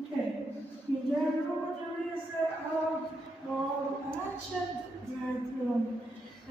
Okay, in the room there is a uh, uh, ancient bedroom,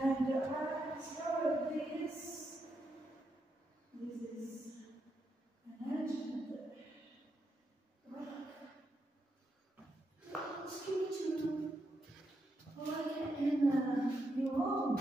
and I saw this. This is an ancient rock. Skeleton, like in uh, your home.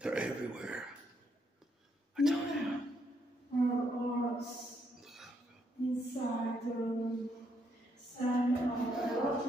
They're everywhere. I told you. Or orbs sun or a lot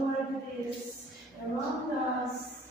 around us.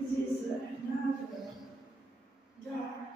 Is another dark, dark,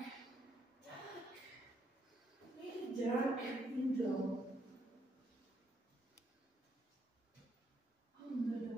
dark window under the.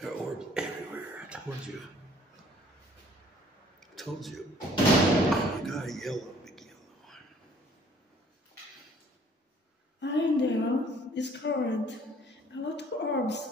There are orbs everywhere. I told you. I told you. Oh my god, a yellow, big yellow there is current, a lot of orbs.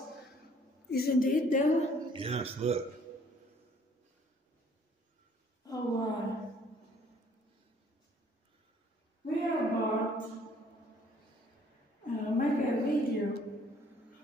Isn't it there? Yes, look. Oh wow. We are about uh, make a video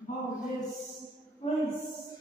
about this place.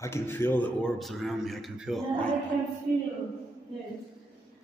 I can feel the orbs around me. I can feel it. I can feel it.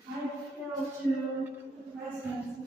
I feel too the presence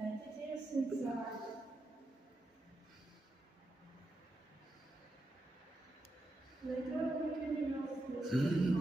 and it is inside. Later we can use this lots of her.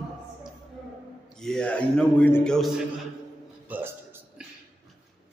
Yeah, you know we're the ghost busters.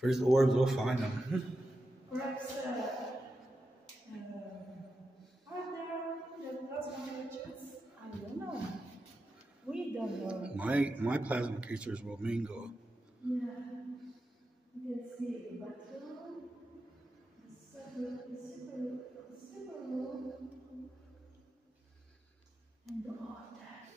First orbs, we'll find them. Are there the plasma creatures? I don't know. We don't know. My my plasma creatures will mingle. Yeah. You can see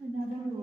Another